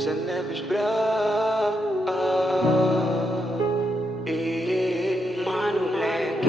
Janeves Bra e Black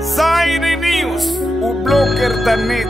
Zaire News, o blocker da net.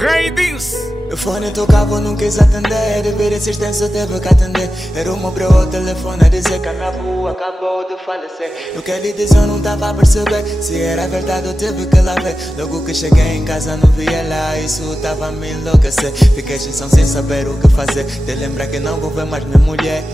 Rei diz. O fone tocava, não quis atender. Dever insistência, teve que atender. Era uma para o telefone a dizer que a minha avó acabou de falecer. No que ele disse eu não tava a perceber. Se era verdade eu tive que lá ver. Logo que cheguei em casa não vi ela. Isso tava a me enlouquecer. Fiquei sem som sem saber o que fazer. De lembrar que não vou ver mais minha mulher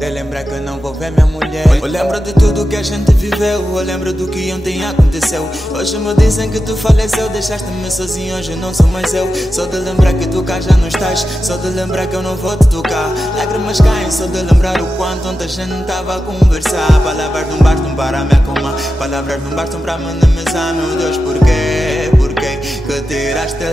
de lembrar que eu não vou ver minha mulher? Eu lembro de tudo que a gente viveu Eu lembro do que ontem aconteceu. Hoje me dizem que tu faleceu Deixaste-me sozinho, hoje não sou mais eu. Só de lembrar que tu cá já não estás Só de lembrar que eu não vou te tocar. Lágrimas caem só de lembrar o quanto Ontem a gente tava a conversar. Palavras não bastam para me acalmar Palavras não bastam para minimizar Meu Deus, porquê? Porquê que tiraste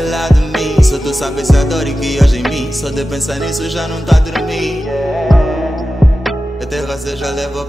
lá de mim? Só tu sabes a dor que hoje em mim Só de pensar nisso já não tá a dormir terra seja leva.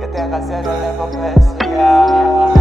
Que terra seja leva o peço, yeah.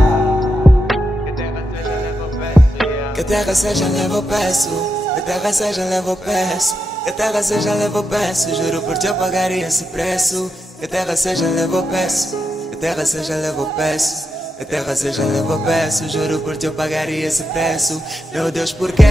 Que terra seja leva o peço. Que terra seja leva o peço. Que terra seja leva o peço. Juro por ti eu pagaria esse preço. Que terra seja leva o peço. Que terra seja leva o peço. A terra seja leva o peço. Juro por ti eu pagaria esse preço. Meu Deus, porquê?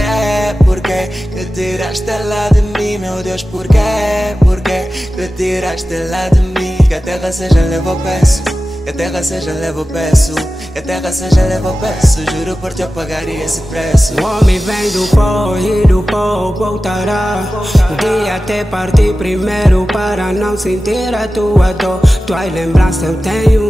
Porquê que tiraste lá de mim? Meu Deus, porquê? Porquê que tiraste lá de mim? Que a terra seja leva o peço. Que a terra seja leva o peço. Que a terra seja leva o peço. Juro por ti eu pagaria esse preço. O homem vem do pó e do pó voltará. Um dia até partir primeiro para não sentir a tua dor. Tuas lembranças eu tenho,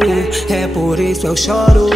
é por isso eu choro.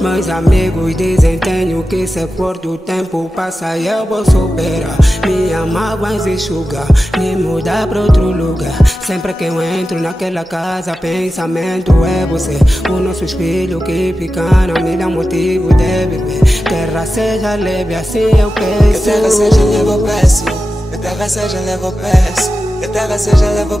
Meus amigos dizem tenho que se for do tempo passa e eu vou superar. Minha mágoas enxugar, me mudar pra outro lugar. Sempre que eu entro naquela casa, pensamento é você. Os nossos filhos que ficaram me dão motivo de viver. Terra seja leve, assim eu Que a terra penso. seja leva o peço. Que terra seja leva o peço. Que terra seja leva o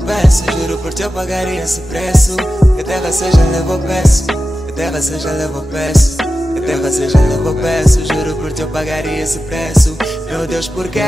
peço. Juro por ti eu pagaria esse preço. Que terra seja leva o peço. Que terra seja leva o peço. A terra seja o peço. Juro por ti eu pagaria esse preço. Meu Deus, porquê?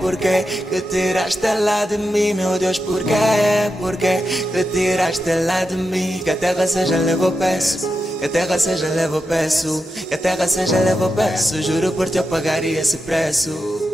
Porquê que tiraste lá de mim? Meu Deus, porquê? Porquê que tiraste lá de mim? Que a terra seja leva o peço. Que a terra seja leva o peço. Que a terra seja leva o peço. Juro por ti eu pagaria esse preço.